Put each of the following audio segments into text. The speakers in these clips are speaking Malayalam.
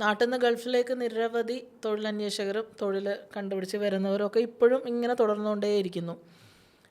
നാട്ടിൽ നിന്ന് ഗൾഫിലേക്ക് നിരവധി തൊഴിലന്വേഷകരും തൊഴിൽ കണ്ടുപിടിച്ച് വരുന്നവരൊക്കെ ഇപ്പോഴും ഇങ്ങനെ തുടർന്നുകൊണ്ടേയിരിക്കുന്നു.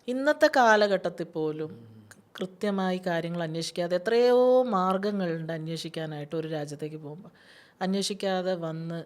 ഇന്നത്തെ കാലഘട്ടത്തിൽ പോലും കൃത്യമായി കാര്യങ്ങൾ അന്വേഷിക്കാതെ എത്രയോ മാർഗങ്ങളുണ്ട് അന്വേഷിക്കാനായിട്ട് ഒരു രാജ്യത്തേക്ക് പോകുമ്പോൾ അന്വേഷിക്കാതെ വന്ന്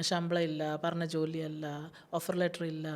ശമ്പളം ഇല്ല പറഞ്ഞ ജോലിയല്ല ഓഫർ ലെറ്റർ ഇല്ല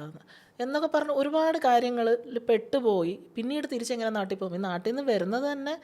എന്നൊക്കെ പറഞ്ഞ് ഒരുപാട് കാര്യങ്ങളിൽ പെട്ടുപോയി. പിന്നീട് തിരിച്ചെങ്ങനെ നാട്ടിൽ പോകും? ഈ നാട്ടിൽ നിന്ന് വരുന്നത് തന്നെ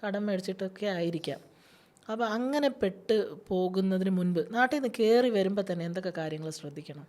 കടം മേടിച്ചിട്ടൊക്കെ ആയിരിക്കാം. അപ്പോൾ അങ്ങനെ പെട്ട് പോകുന്നതിന് മുൻപ് നാട്ടിൽ നിന്ന് കയറി വരുമ്പോൾ തന്നെ എന്തൊക്കെ കാര്യങ്ങൾ ശ്രദ്ധിക്കണം?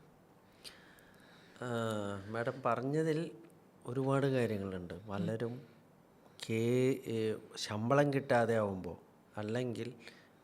മാഡം പറഞ്ഞതിൽ ഒരുപാട് കാര്യങ്ങളുണ്ട്. പലരും കേ ശമ്പളം കിട്ടാതെ ആവുമ്പോൾ അല്ലെങ്കിൽ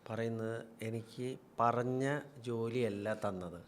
പറയുന്നത് എനിക്ക് പറഞ്ഞ ജോലിയല്ല തന്നത്.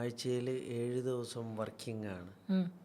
ആഴ്ചയിൽ ഏഴ് ദിവസം വർക്കിംഗ് ആണ്.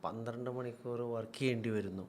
പന്ത്രണ്ട് മണിക്കൂർ വർക്ക് ചെയ്യേണ്ടി വരുന്നു.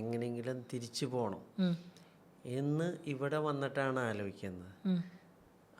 എങ്ങനെയെങ്കിലും തിരിച്ചു പോകണം എന്ന് ഇവിടെ വന്നിട്ടാണ് ആലോചിക്കുന്നത്.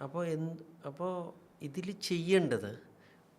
അപ്പോൾ എന്ത് അപ്പോൾ ഇതിൽ ചെയ്യേണ്ടത്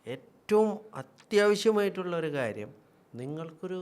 ഏറ്റവും അത്യാവശ്യമായിട്ടുള്ള ഒരു കാര്യം നിങ്ങൾക്കൊരു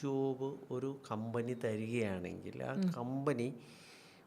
ജോബ് ഒരു കമ്പനി തരികയാണെങ്കിൽ ആ കമ്പനി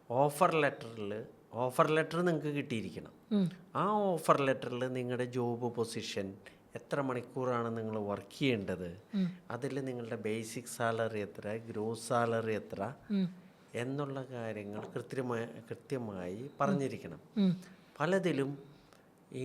ഓഫർ ലെറ്ററിൽ ഓഫർ ലെറ്റർ നിങ്ങൾക്ക് കിട്ടിയിരിക്കണം. ആ ഓഫർ ലെറ്ററിൽ നിങ്ങളുടെ ജോബ് പൊസിഷൻ എത്ര മണിക്കൂറാണ് നിങ്ങൾ വർക്ക് ചെയ്യേണ്ടത്? അതിൽ നിങ്ങളുടെ ബേസിക് സാലറി എത്ര ഗ്രോസ് സാലറി എത്ര? എന്നുള്ള കാര്യങ്ങൾ കൃത്യമായി കൃത്യമായി പറഞ്ഞിരിക്കണം. പലതിലും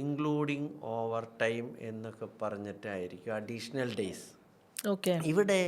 ഇൻക്ലൂഡിങ് ഓവർ ടൈം എന്നൊക്കെ പറഞ്ഞിട്ടായിരിക്കും അഡീഷണൽ ഡേയ്സ് ഓക്കെ. ഇവിടെ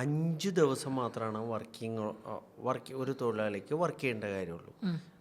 അഞ്ച് ദിവസം മാത്രമാണ് വർക്കിംഗ് വർക്ക് ഒരു തൊഴിലാളിക്ക് വർക്ക് ചെയ്യേണ്ട കാര്യമുള്ളൂ.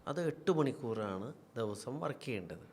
അത് എട്ട് മണിക്കൂറാണ് ദിവസം വർക്ക് ചെയ്യേണ്ടത്.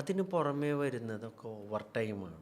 അതിന് പുറമേ വരുന്നതൊക്കെ ഓവർ ടൈമാണ്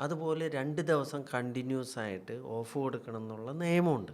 അതുപോലെ രണ്ട് ദിവസം കണ്ടിന്യൂസ് ആയിട്ട് ഓഫ് കൊടുക്കണം എന്നുള്ള നിയമമുണ്ട്.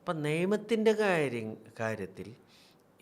അപ്പം നിയമത്തിന്റെ കാര്യം കാര്യത്തിൽ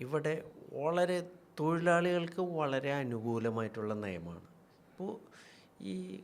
ഇവിടെ വളരെ തൊഴിലാളികൾക്ക് വളരെ അനുകൂലമായിട്ടുള്ള നിയമമാണ്. ഇപ്പോൾ ഈ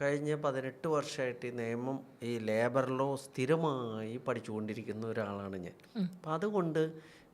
കഴിഞ്ഞ പതിനെട്ട് വർഷമായിട്ട് ഈ നിയമം ഈ ലേബർ ലോ സ്ഥിരമായി പഠിച്ചുകൊണ്ടിരിക്കുന്ന ഒരാളാണ് ഞാൻ. അപ്പം അതുകൊണ്ട്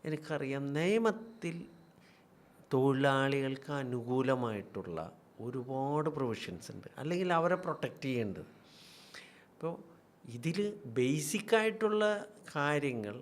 എനിക്കറിയാം നിയമത്തിൽ തൊഴിലാളികൾക്ക് അനുകൂലമായിട്ടുള്ള ഒരുപാട് പ്രൊവിഷൻസ് ഉണ്ട്. അല്ലെങ്കിൽ അവരെ പ്രൊട്ടക്റ്റ് ചെയ്യേണ്ടത്. അപ്പോൾ ഇതിൽ ബേസിക്കായിട്ടുള്ള കാര്യങ്ങൾ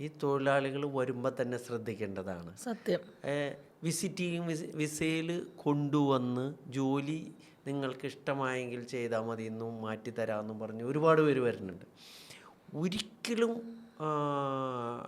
ഈ തൊഴിലാളികൾ വരുമ്പോൾ തന്നെ ശ്രദ്ധിക്കേണ്ടതാണ്. സത്യം. വിസിറ്റിംഗ് ചെയ്യും വിസയിൽ കൊണ്ടുവന്ന് ജോലി നിങ്ങൾക്ക് ഇഷ്ടമായെങ്കിൽ ചെയ്താൽ മതി എന്നും മാറ്റിത്തരാമെന്നും പറഞ്ഞ് ഒരുപാട് പേര് വരുന്നുണ്ട്. ഒരിക്കലും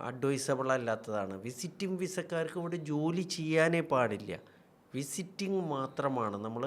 അഡ്വൈസബിൾ അല്ലാത്തതാണ്. വിസിറ്റിംഗ് വിസക്കാർക്ക് ഇവിടെ ജോലി ചെയ്യാനേ പാടില്ല. വിസിറ്റിംഗ് മാത്രമാണ്. നമ്മൾ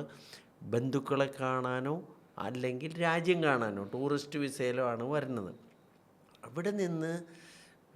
ബന്ധുക്കളെ കാണാനോ അല്ലെങ്കിൽ രാജ്യം കാണാനോ ടൂറിസ്റ്റ് വിസയിലോ ആണ് വരുന്നത്. അവിടെ നിന്ന്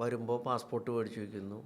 വരുമ്പോൾ പാസ്പോർട്ട് മേടിച്ച് വയ്ക്കുന്നു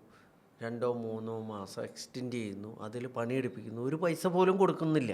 രണ്ടോ മൂന്നോ മാസം എക്സ്റ്റെൻഡ് ചെയ്യുന്നു. അതിൽ പണിയെടുപ്പിക്കുന്നു. ഒരു പൈസ പോലും കൊടുക്കുന്നില്ല.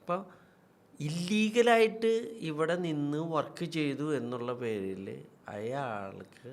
അപ്പോൾ ഇല്ലീഗലായിട്ട് ഇവിടെ നിന്ന് വർക്ക് ചെയ്തു എന്നുള്ള പേരിൽ അയാൾക്ക്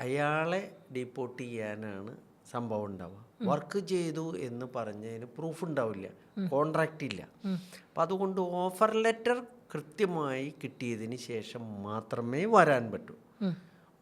അയാളെ ഡിപ്പോർട്ട് ചെയ്യാനാണ് സംഭവം ഉണ്ടാവുക. വർക്ക് ചെയ്തു എന്ന് പറഞ്ഞതിന് പ്രൂഫ് ഉണ്ടാവില്ല. കോൺട്രാക്റ്റ് ഇല്ല. അപ്പം അതുകൊണ്ട് ഓഫർ ലെറ്റർ കൃത്യമായി കിട്ടിയതിന് ശേഷം മാത്രമേ വരാൻ പറ്റൂ.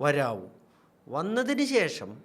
വരാവൂ. വന്നതിന് ശേഷം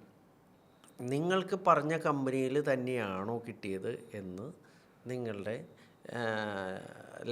നിങ്ങൾക്ക് പറഞ്ഞ കമ്പനിയിൽ തന്നെയാണോ കിട്ടിയത് എന്ന് നിങ്ങളുടെ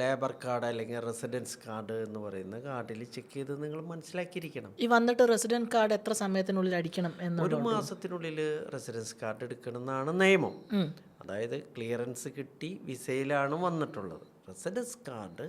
ലേബർ കാർഡ് അല്ലെങ്കിൽ റെസിഡൻസ് കാർഡ് എന്ന് പറയുന്ന കാർഡിൽ ചെക്ക് ചെയ്ത് നിങ്ങൾ മനസ്സിലാക്കിയിരിക്കണം. ഈ വന്നിട്ട് റെസിഡൻസ് കാർഡ് എത്ര സമയത്തിനുള്ളിൽ അടിക്കണം എന്ന് ഒരു മാസത്തിനുള്ളിൽ റെസിഡൻസ് കാർഡ് എടുക്കണം എന്നാണ് നിയമം അതായത് ക്ലിയറൻസ് കിട്ടി വിസയിലാണ് വന്നിട്ടുള്ളത്. റെസിഡൻസ് കാർഡ്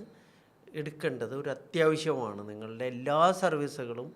എടുക്കേണ്ടത് ഒരു അത്യാവശ്യമാണ്. നിങ്ങളുടെ എല്ലാ സർവീസുകളും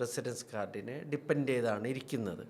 റെസിഡൻസ് കാർഡിനെ ഡിപ്പെൻഡ് ചെയ്താണ് ഇരിക്കുന്നത്.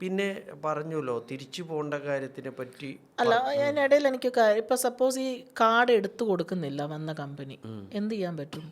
പിന്നെ പറഞ്ഞല്ലോ തിരിച്ചു പോകേണ്ട കാര്യത്തിനെ പറ്റി അല്ല അതിനിടയിൽ എനിക്ക് ഇപ്പൊ സപ്പോസ് ഈ കാർഡ് എടുത്തു കൊടുക്കുന്നില്ല വന്ന കമ്പനി എന്ത് ചെയ്യാൻ പറ്റും?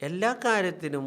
എല്ലാ കാര്യത്തിനും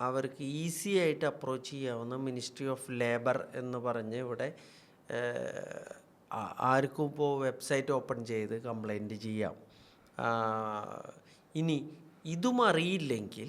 അവർക്ക് ഈസി ആയിട്ട് അപ്രോച്ച് ചെയ്യാവുന്ന മിനിസ്ട്രി ഓഫ് ലേബർ എന്ന് പറഞ്ഞ് ഇവിടെ ആർക്കും ഇപ്പോൾ വെബ്സൈറ്റ് ഓപ്പൺ ചെയ്ത് കംപ്ലൈന്റ് ചെയ്യാം. ഇനി ഇതും അറിയില്ലെങ്കിൽ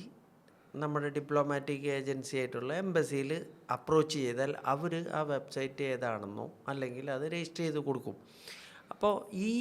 നമ്മുടെ ഡിപ്ലോമാറ്റിക് ഏജൻസി ആയിട്ടുള്ള എംബസിയിൽ അപ്രോച്ച് ചെയ്താൽ അവർ ആ വെബ്സൈറ്റ് ഏതാണെന്നോ അല്ലെങ്കിൽ അത് രജിസ്റ്റർ ചെയ്ത് കൊടുക്കും. അപ്പോൾ ഈ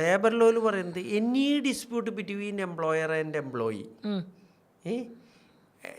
ലേബർ ലോയിൽ പറയുന്നത് any dispute between employer and employee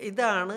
ഇതാണ്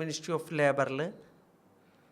മിനിസ്ട്രി ഓഫ് ലേബറിൽ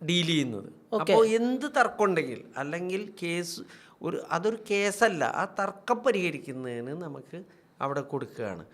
ഡീൽ ചെയ്യുന്നത്. അപ്പോൾ എന്ത് തർക്കമുണ്ടെങ്കിൽ അല്ലെങ്കിൽ കേസ് ഒരു അതൊരു കേസല്ല ആ തർക്കം പരിഹരിക്കുന്നതിന് നമുക്ക് അവിടെ കൊടുക്കുകയാണ്.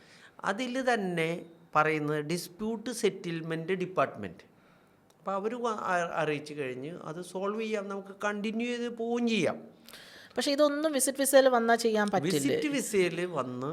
അതിൽ തന്നെ പറയുന്നത് ഡിസ്പ്യൂട്ട് സെറ്റിൽമെന്റ് ഡിപ്പാർട്ട്മെന്റ് അപ്പോൾ അവർ അറിയിച്ചു കഴിഞ്ഞ് അത് സോൾവ് ചെയ്യാം നമുക്ക് കണ്ടിന്യൂ ചെയ്ത് പോവുകയും ചെയ്യാം. പക്ഷേ ഇതൊന്നും വിസിറ്റ് വിസയിൽ വന്നാൽ ചെയ്യാൻ പറ്റില്ല? വിസിറ്റ് വിസയിൽ വന്ന്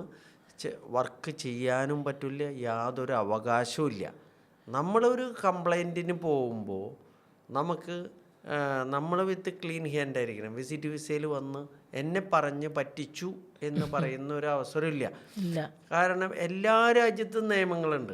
വർക്ക് ചെയ്യാനും പറ്റില്ല യാതൊരു അവകാശവും ഇല്ല. നമ്മളൊരു കംപ്ലൈന്റിന് പോകുമ്പോൾ നമുക്ക് നമ്മൾ വിത്ത് ക്ലീൻ ഹാൻഡ് ആയിരിക്കണം. വിസിറ്റ് വിസയിൽ വന്ന് എന്നെ പറഞ്ഞ് പറ്റിച്ചു എന്ന് പറയുന്ന ഒരു അവസരമില്ല ഇല്ല. കാരണം എല്ലാ രാജ്യത്തും നിയമങ്ങളുണ്ട്.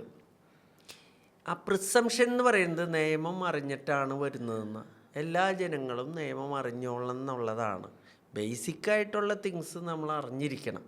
ആ പ്രിസംഷൻ എന്ന് പറയുന്നത് നിയമം അറിഞ്ഞിട്ടാണ് വരുന്നതെന്ന്. എല്ലാ ജനങ്ങളും നിയമം അറിഞ്ഞോളണം എന്നുള്ളതാണ്. ബേസിക് ആയിട്ടുള്ള തിങ്സ് നമ്മൾ അറിഞ്ഞിരിക്കണം.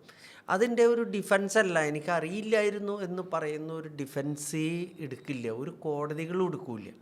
അതിന്റെ ഒരു ഡിഫൻസ് അല്ല. എനിക്ക് അറിയില്ലായിരുന്നു എന്ന് പറയുന്ന ഒരു ഡിഫൻസേ എടുക്കില്ല. ഒരു കോടതികളും എടുക്കില്ല.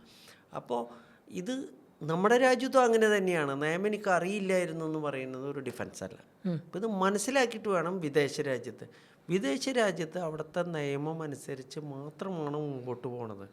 അപ്പോൾ ഇത് നമ്മുടെ രാജ്യത്തും അങ്ങനെ തന്നെയാണ്. നയം എനിക്ക് അറിയില്ലായിരുന്നു എന്ന് പറയുന്നത് ഒരു ഡിഫൻസ് അല്ല. അപ്പം ഇത് മനസ്സിലാക്കിയിട്ട് വേണം വിദേശ രാജ്യത്ത്. വിദേശ രാജ്യത്ത് അവിടുത്തെ നിയമം അനുസരിച്ച് മാത്രമാണ് മുമ്പോട്ട് പോണത്.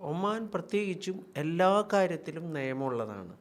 ഒമാൻ പ്രത്യേകിച്ചും എല്ലാ കാര്യത്തിലും നിയമമുള്ളതാണ്.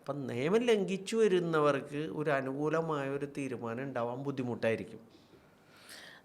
അപ്പം നിയമം ലംഘിച്ചു വരുന്നവർക്ക് ഒരു അനുകൂലമായ ഒരു തീരുമാനം ഉണ്ടാവാൻ ബുദ്ധിമുട്ടായിരിക്കും.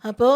അപ്പോൾ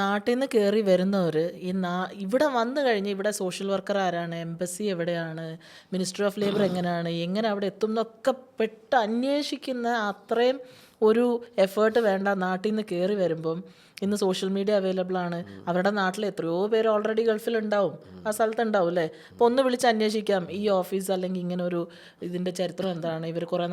നാട്ടിൽ നിന്ന് കയറി വരുന്നവർ ഈ നാ ഇവിടെ വന്നു കഴിഞ്ഞ് ഇവിടെ സോഷ്യൽ വർക്കർ ആരാണ്? എംബസി എവിടെയാണ്? മിനിസ്റ്റർ ഓഫ് ലേബർ എങ്ങനെയാണ്? എങ്ങനെ അവിടെ എത്തും എന്നൊക്കെ പെട്ട് അന്വേഷിക്കുന്ന അത്രയും ഒരു എഫേർട്ട് വേണ്ട നാട്ടിൽ നിന്ന് കയറി വരുമ്പം ഇന്ന് സോഷ്യൽ മീഡിയ അവൈലബിൾ ആണ്. അവരുടെ നാട്ടിൽ എത്രയോ പേര് ഓൾറെഡി ഗൾഫിലുണ്ടാവും. ആ സ്ഥലത്ത് ഉണ്ടാവും അല്ലേ? അപ്പോൾ ഒന്ന് വിളിച്ച് അന്വേഷിക്കാം. ഈ ഓഫീസ് അല്ലെങ്കിൽ ഇങ്ങനെ ഒരു ഇതിന്റെ ചരിത്രം എന്താണ്? ഇവർ കുറേ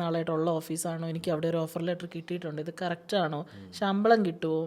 നാളായിട്ടുള്ള ഓഫീസാണോ? എനിക്ക് അവിടെ ഒരു ഓഫർ ലെറ്റർ കിട്ടിയിട്ടുണ്ട്. ഇത് കറക്റ്റാണോ ശമ്പളം കിട്ടുമോ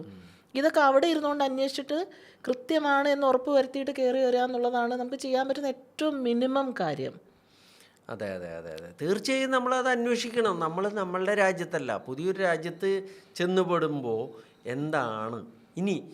ഇതൊക്കെ അവിടെ ഇരുന്നുകൊണ്ട് അന്വേഷിച്ചിട്ട് കൃത്യമാണ് എന്ന് ഉറപ്പ് വരുത്തിയിട്ട് കയറി വരിക എന്നുള്ളതാണ് നമുക്ക് ചെയ്യാൻ പറ്റുന്ന ഏറ്റവും മിനിമം കാര്യം. അതെ അതെ അതെ അതെ. തീർച്ചയായും നമ്മളത് അന്വേഷിക്കണം. നമ്മൾ നമ്മളുടെ രാജ്യത്തല്ല. പുതിയൊരു രാജ്യത്ത് ചെന്നുപെടുമ്പോൾ എന്താണ്? ഇനി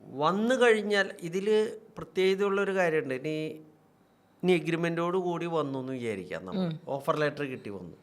വന്നു കഴിഞ്ഞാൽ ഇതിൽ പ്രത്യേകതയുള്ളൊരു കാര്യമുണ്ട്. ഇനി ഇനി എഗ്രിമെന്റോട് കൂടി വന്നു എന്ന് വിചാരിക്കാം നമ്മൾ. ഓഫർ ലെറ്റർ കിട്ടി വന്നു.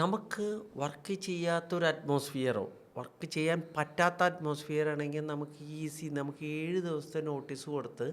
നമുക്ക് വർക്ക് ചെയ്യാത്തൊരു അറ്റ്മോസ്ഫിയറോ വർക്ക് ചെയ്യാൻ പറ്റാത്ത അറ്റ്മോസ്ഫിയർ ആണെങ്കിൽ നമുക്ക് ഈസി നമുക്ക് ഏഴ് ദിവസത്തെ നോട്ടീസ് കൊടുത്ത്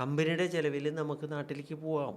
കമ്പനിയുടെ ചിലവിൽ നമുക്ക് നാട്ടിലേക്ക് പോവാം.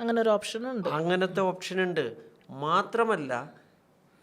അങ്ങനെ ഒരു ഓപ്ഷൻ ഉണ്ട്. അങ്ങനത്തെ ഓപ്ഷൻ ഉണ്ട്. മാത്രമല്ല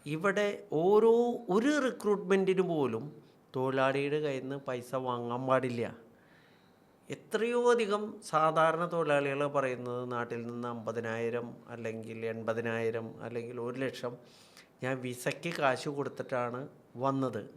ഇവിടെ ഓരോ ഒരു റിക്രൂട്ട്മെന്റിന് പോലും തൊഴിലാളിയുടെ കയ്യിൽ നിന്ന് പൈസ വാങ്ങാൻ പാടില്ല. എത്രയോ അധികം സാധാരണ തൊഴിലാളികൾ പറയുന്നത് നാട്ടിൽ നിന്ന് അമ്പതിനായിരം അല്ലെങ്കിൽ എൺപതിനായിരം അല്ലെങ്കിൽ ഒരു ലക്ഷം ഞാൻ വിസയ്ക്ക് കാശ് കൊടുത്തിട്ടാണ് വന്നത്.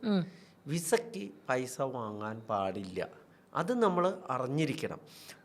വിസയ്ക്ക് പൈസ വാങ്ങാൻ പാടില്ല. അത് നമ്മൾ അറിഞ്ഞിരിക്കണം.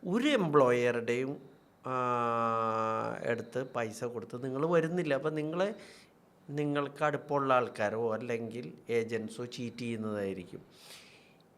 ഒരു എംപ്ലോയറുടെയും എടുത്ത് പൈസ കൊടുത്ത് നിങ്ങൾ വരുന്നില്ല. അപ്പം നിങ്ങളെ നിങ്ങൾക്ക് അടുപ്പമുള്ള ആൾക്കാരോ അല്ലെങ്കിൽ ഏജൻസോ ചീറ്റ് ചെയ്യുന്നതായിരിക്കും.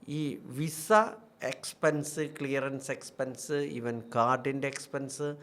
ഈ visa expense clearance expense even കാർഡിന്റെ എക്സ്പെൻസ്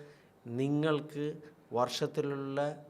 നിങ്ങൾക്ക് വർഷത്തിലുള്ള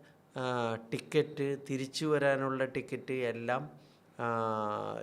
ടിക്കറ്റ് തിരിച്ചു വരാനുള്ള ടിക്കറ്റ് എല്ലാം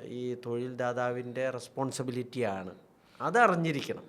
ഈ തൊഴിൽ ദാതാവിന്റെ റെസ്പോൺസിബിലിറ്റിയാണ് അതറിഞ്ഞിരിക്കണം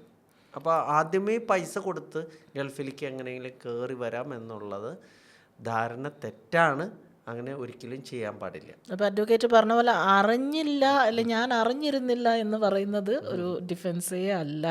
അപ്പോൾ ആദ്യമേ പൈസ കൊടുത്ത് ഗൾഫിലേക്ക് എങ്ങനെയെങ്കിലും കയറി വരാം എന്നുള്ളത് ധാരണ തെറ്റാണ്. അങ്ങനെ ഒരിക്കലും ചെയ്യാൻ പാടില്ല. അപ്പോൾ അഡ്വക്കേറ്റ് പറഞ്ഞ പോലെ അറിഞ്ഞില്ല അല്ലെ ഞാൻ അറിഞ്ഞിരുന്നില്ല എന്ന് പറയുന്നത് ഒരു ഡിഫൻസേ അല്ല.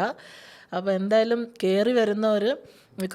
അപ്പോൾ എന്തായാലും കയറി വരുന്നവർ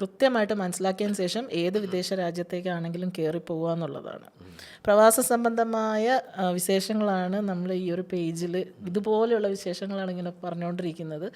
കൃത്യമായിട്ട് മനസ്സിലാക്കിയതിന് ശേഷം ഏത് വിദേശ രാജ്യത്തേക്കാണെങ്കിലും കയറി പോകുക എന്നുള്ളതാണ്. പ്രവാസ സംബന്ധമായ വിശേഷങ്ങളാണ് നമ്മൾ ഈ ഒരു പേജിൽ ഇതുപോലെയുള്ള വിശേഷങ്ങളാണ് ഇങ്ങനെ പറഞ്ഞുകൊണ്ടിരിക്കുന്നത്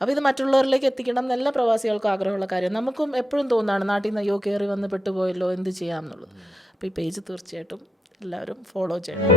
അപ്പോൾ ഇത് മറ്റുള്ളവരിലേക്ക് എത്തിക്കണം എന്നല്ല പ്രവാസികൾക്ക് ആഗ്രഹമുള്ള കാര്യം. നമുക്കും എപ്പോഴും തോന്നാണ് നാട്ടിൽ നിന്ന് അയ്യോ കയറി വന്ന് പെട്ടുപോയല്ലോ എന്ത് ചെയ്യാം എന്നുള്ളത്. അപ്പോൾ ഈ പേജ് തീർച്ചയായിട്ടും എല്ലാവരും ഫോളോ ചെയ്യണം.